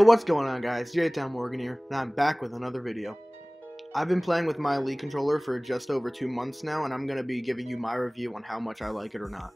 Yo, what's going on guys? J-Town Morgan here, and I'm back with another video. I've been playing with my Elite controller for just over two months now, and I'm going to be giving you my review on how much I like it or not.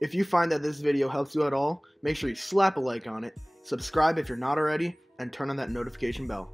If you find that this video helps you at all, make sure you slap a like on it, subscribe if you're not already, and turn on that notification bell.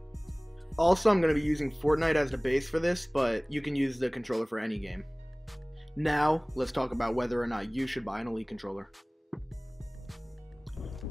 Also, I'm going to be using Fortnite as the base for this, but you can use the controller for any game. Now, let's talk about whether or not you should buy an Elite controller.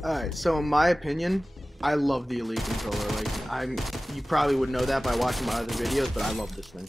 Alright, so in my opinion, I love the Elite controller. Like I'm, you probably would know that by watching my other videos, but I love this thing.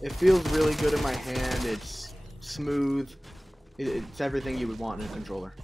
It feels really good in my hand. It's smooth. It's everything you would want in a controller.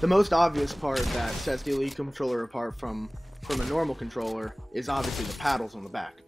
The most obvious part that sets the Elite controller apart from from a normal controller is obviously the paddles on the back.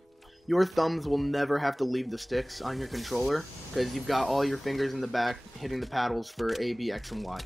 Your thumbs will never have to leave the sticks on your controller because you've got all your fingers in the back hitting the paddles for A, B, X, and Y.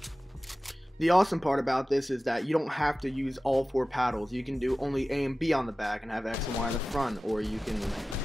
The awesome part about this is that you don't have to use all four paddles. You can do only A and B on the back and have X and Y on the front, or you can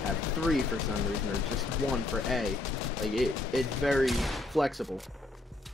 have three for some reason, or just one for A. Like it, it's very flexible.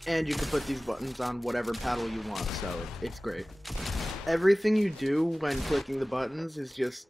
And you can put these buttons on whatever paddle you want, so it's great. Everything you do when clicking the buttons is just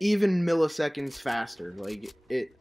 even milliseconds faster. Like it,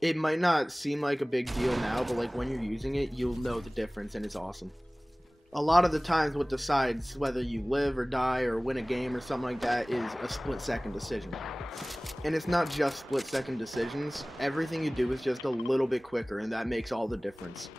it might not seem like a big deal now, but like when you're using it, you'll know the difference, and it's awesome a lot of the times what decides whether you live or die or win a game or something like that is a split second decision. And it's not just split second decisions, everything you do is just a little bit quicker and that makes all the difference.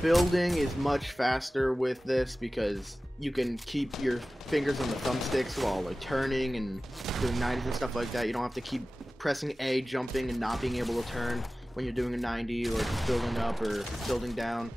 Building is much faster with this because you can keep your fingers on the thumbsticks while like turning and doing 90s and stuff like that. You don't have to keep pressing A, jumping, and not being able to turn when you're doing a 90 or building up or building down.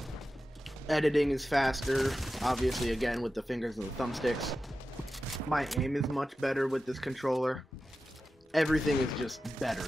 Editing is faster, obviously again with the fingers and the thumbsticks. My aim is much better with this controller. Everything is just better.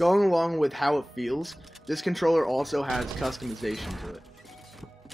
Going along with how it feels, this controller also has customization to it.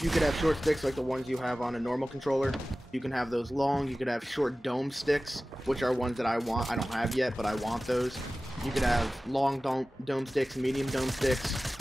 You could have short sticks like the ones you have on a normal controller. You can have those long, you could have short dome sticks, which are ones that I want. I don't have yet, but I want those. You could have long dome, dome sticks, medium dome sticks,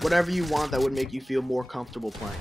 whatever you want that would make you feel more comfortable playing.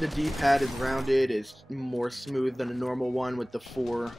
The D-pad is rounded, is more smooth than a normal one with the four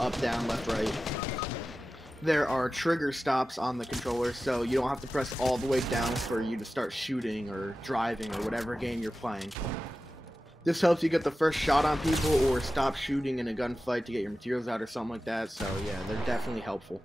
up, down, left, right. There are trigger stops on the controller, so you don't have to press all the way down for you to start shooting or driving or whatever game you're playing. This helps you get the first shot on people or stop shooting in a gunfight to get your materials out or something like that, so yeah, they're definitely helpful.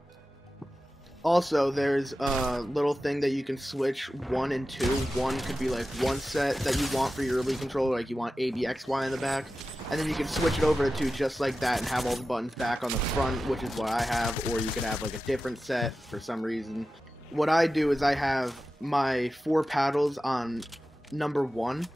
Also, there's a little thing that you can switch one and two. One could be like one set that you want for your Elite controller, like you want A, B, X, Y in the back. And then you can switch it over to two just like that and have all the buttons back on the front, which is what I have. Or you could have like a different set for some reason. What I do is I have my four paddles on number one.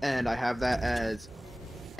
And I have that as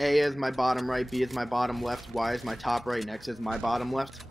A as my bottom right, B as my bottom left, Y as my top right, and X as my bottom left.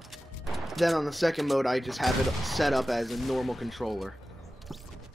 Then on the second mode, I just have it set up as a normal controller.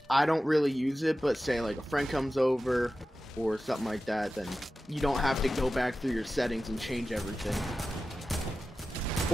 I don't really use it, but say like a friend comes over or something like that, then you don't have to go back through your settings and change everything.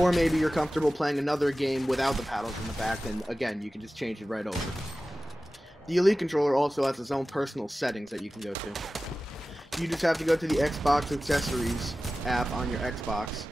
Or maybe you're comfortable playing another game without the paddles in the back, then again, you can just change it right over. The Elite controller also has its own personal settings that you can go to. You just have to go to the Xbox Accessories app on your Xbox,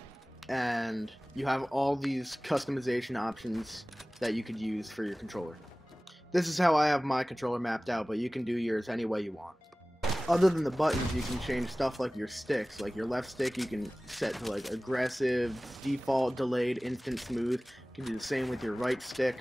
and you have all these customization options that you could use for your controller. This is how I have my controller mapped out, but you can do yours any way you want. Other than the buttons, you can change stuff like your sticks. Like your left stick, you can set to like aggressive, default, delayed, instant smooth. You can do the same with your right stick.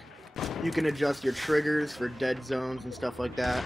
You can adjust your triggers for dead zones and stuff like that.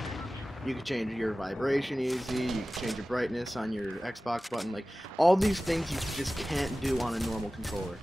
You can change your vibration easy. You can change your brightness on your Xbox button. Like, all these things you just can't do on a normal controller.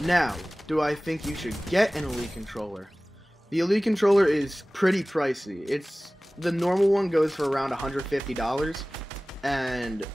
Now, do I think you should get an Elite controller? The Elite controller is pretty pricey. It's the normal one goes for around $150 and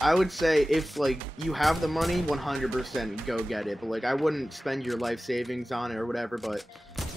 I would say if like you have the money 100% go get it but like I wouldn't spend your life savings on it or whatever but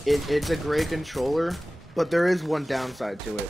it, it's a great controller but there is one downside to it.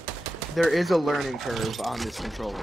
There is a learning curve on this controller.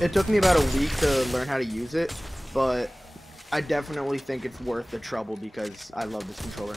It took me about a week to learn how to use it, but I definitely think it's worth the trouble because I love this controller.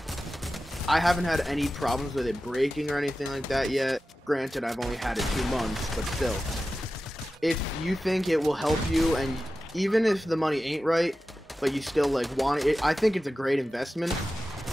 I haven't had any problems with it breaking or anything like that yet. Granted, I've only had it two months, but still. If you think it will help you, and even if the money ain't right, but you still like want it. I think it's a great investment.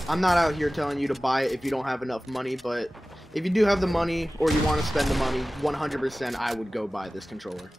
I'm not out here telling you to buy it if you don't have enough money, but if you do have the money or you want to spend the money, 100% I would go buy this controller.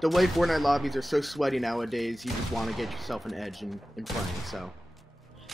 The way Fortnite lobbies are so sweaty nowadays, you just want to get yourself an edge in, in playing, so.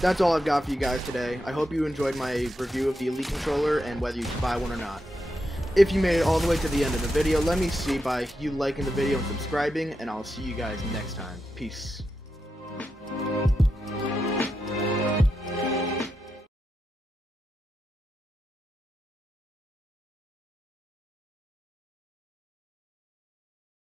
That's all I've got for you guys today. I hope you enjoyed my review of the Elite controller and whether you should buy one or not. If you made it all the way to the end of the video, let me see by you liking the video and subscribing, and I'll see you guys next time. Peace.